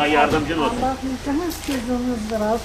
Allah yardımcın olsun. Allah razı.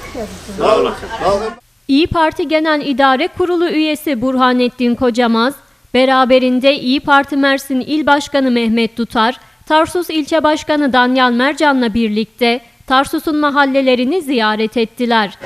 Sağ olasın. İyi Parti Genel İdare Kurulu üyesi Burhanettin Kocamaz, beraberinde İyi Parti Mersin İl Başkanı Mehmet Tutar, Tarsus İlçe Başkanı Danyal Mercan'la birlikte Tarsus'un mahallelerini ziyaret ettiler.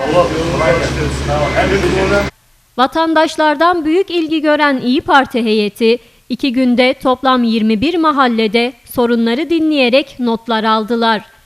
Vatandaşlardan büyük ilgi gören İyi Parti heyeti, iki günde toplam 21 mahallede sorunları dinleyerek notlar aldılar.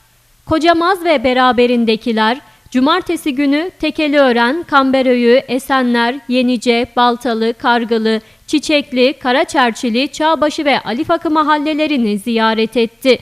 Kocamaz ve beraberindekiler, Cumartesi günü Tekeliören, Kamberöyü, Esenler, Yenice, Baltalı, Kargalı, Çiçekli, Karaçerçili, Çağbaşı ve Alifakı mahallelerini ziyaret etti.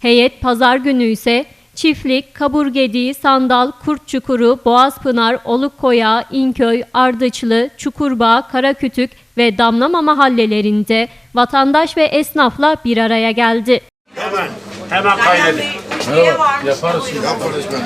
Heyet pazar günü ise Çiftlik, Kaburgedi, Sandal, Kurtçukuru, Boğazpınar, Olukkoya, İnköy, Ardıçlı, Çukurbağ, Karakütük ve Damlama mahallelerinde vatandaş ve esnafla bir araya geldi. Hemen, hemen. Bey, Özge'ye varmış. Yaparız. Yaparız ben.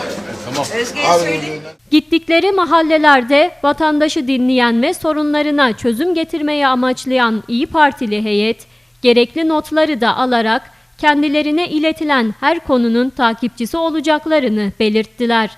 Tamam. Özge'ye. Gittikleri mahallelerde vatandaşı dinleyen ve sorunlarına çözüm getirmeyi amaçlayan İyi Partili heyet, gerekli notları da alarak kendilerine iletilen her konunun takipçisi olacaklarını belirttiler.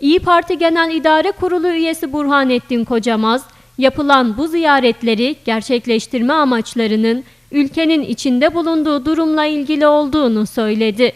İyi Parti Genel İdare Kurulu üyesi Burhanettin Kocamaz, yapılan bu ziyaretleri gerçekleştirme amaçlarının ülkenin içinde bulunduğu durumla ilgili olduğunu söyledi.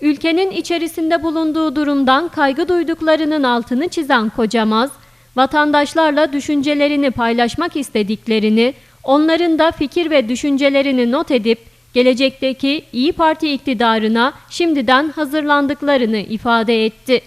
Ülkenin içerisinde bulunduğu durumdan kaygı duyduklarının altını çizen Kocamaz, vatandaşlarla düşüncelerini paylaşmak istediklerini, onların da fikir ve düşüncelerini not edip gelecekteki İyi Parti iktidarına şimdiden hazırlandıklarını ifade etti.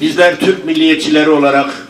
Bizler Türk milliyetçileri olarak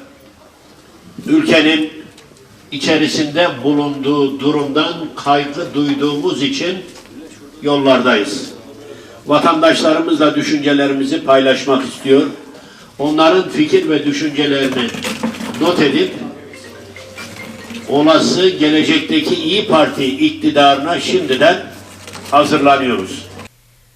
ülkenin içerisinde bulunduğu durumdan kaygı duyduğumuz için yollardayız. Vatandaşlarımızla düşüncelerimizi paylaşmak istiyor. Onların fikir ve düşüncelerini not edip olası gelecekteki İyi Parti iktidarına şimdiden hazırlanıyoruz.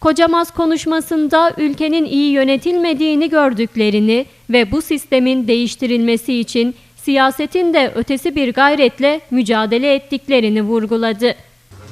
Kocamaz konuşmasında ülkenin iyi yönetilmediğini gördüklerini ve bu sistemin değiştirilmesi için siyasetin de ötesi bir gayretle mücadele ettiklerini vurguladı.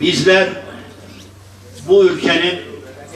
Bizler bu ülkenin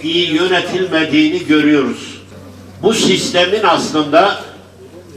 iyi yönetilmediğini görüyoruz. Bu sistemin aslında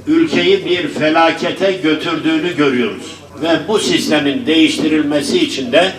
ülkeyi bir felakete götürdüğünü görüyoruz. Ve bu sistemin değiştirilmesi için de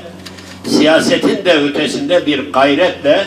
siyasetin de ötesinde bir gayretle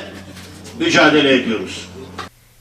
mücadele ediyoruz.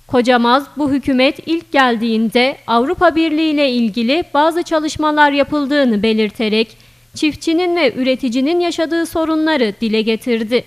Kocamaz bu hükümet ilk geldiğinde Avrupa Birliği ile ilgili bazı çalışmalar yapıldığını belirterek çiftçinin ve üreticinin yaşadığı sorunları dile getirdi.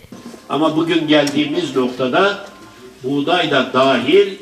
Ama bugün geldiğimiz noktada buğday da dahil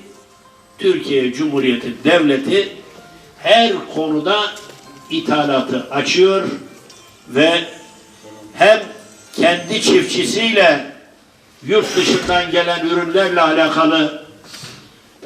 Türkiye Cumhuriyeti Devleti her konuda ithalatı açıyor ve hem kendi çiftçisiyle yurt dışından gelen ürünlerle alakalı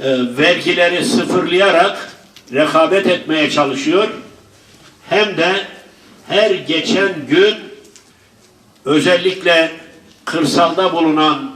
e, vergileri sıfırlayarak rekabet etmeye çalışıyor. Hem de her geçen gün özellikle kırsalda bulunan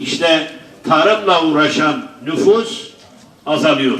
işte tarımla uğraşan nüfus azalıyor.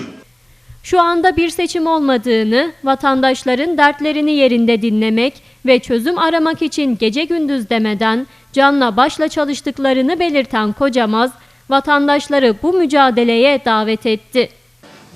Şu anda bir seçim olmadığını, vatandaşların dertlerini yerinde dinlemek ve çözüm aramak için gece gündüz demeden canla başla çalıştıklarını belirten Kocamaz, vatandaşları bu mücadeleye davet etti.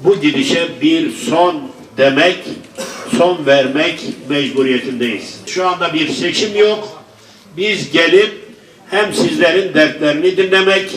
Bu gidişe bir son demek, son vermek mecburiyetindeyiz. Şu anda bir seçim yok. Biz gelip hem sizlerin dertlerini dinlemek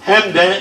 hem de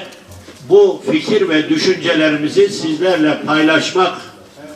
bu fikir ve düşüncelerimizi sizlerle paylaşmak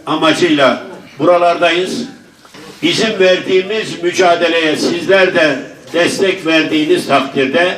amacıyla buralardayız. Bizim verdiğimiz mücadeleye sizler de destek verdiğiniz takdirde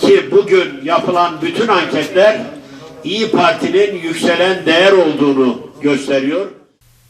ki bugün yapılan bütün anketler İyi Parti'nin yükselen değer olduğunu gösteriyor.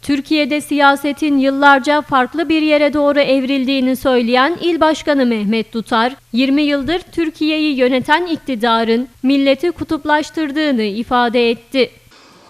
Türkiye'de siyasetin yıllarca farklı bir yere doğru evrildiğini söyleyen İl Başkanı Mehmet Tutar, 20 yıldır Türkiye'yi yöneten iktidarın milleti kutuplaştırdığını ifade etti.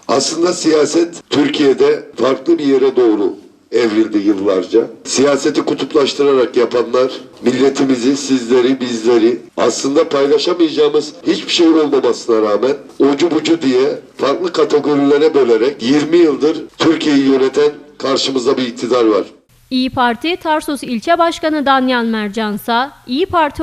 Aslında siyaset Türkiye'de farklı bir yere doğru evrildi yıllarca. Siyaseti kutuplaştırarak yapanlar milletimizi, sizleri, bizleri aslında paylaşamayacağımız hiçbir şey olmamasına rağmen ucu bucu diye farklı kategorilere bölerek 20 yıldır Türkiye'yi yöneten karşımızda bir iktidar var. İyi Parti Tarsus İlçe Başkanı Danyal Mercansa, İyi Parti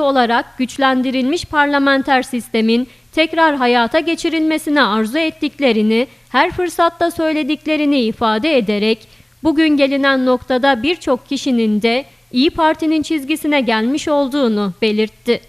olarak güçlendirilmiş parlamenter sistemin tekrar hayata geçirilmesini arzu ettiklerini, her fırsatta söylediklerini ifade ederek, bugün gelinen noktada birçok kişinin de İyi Parti'nin çizgisine gelmiş olduğunu belirtti.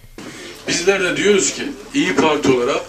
Bizler de diyoruz ki İyi Parti olarak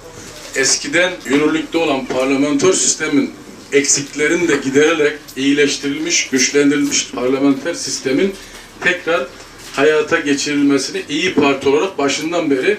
eskiden yürürlükte olan parlamenter sistemin eksiklerini de gidererek iyileştirilmiş, güçlendirilmiş parlamenter sistemin tekrar hayata geçirilmesini İyi Parti olarak başından beri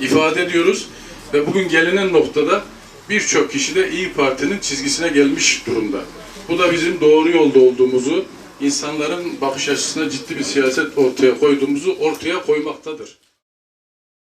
ifade ediyoruz. Ve bugün gelinen noktada birçok kişi de İyi Parti'nin çizgisine gelmiş durumda. Bu da bizim doğru yolda olduğumuzu, insanların bakış açısına ciddi bir siyaset ortaya koyduğumuzu ortaya koymaktadır.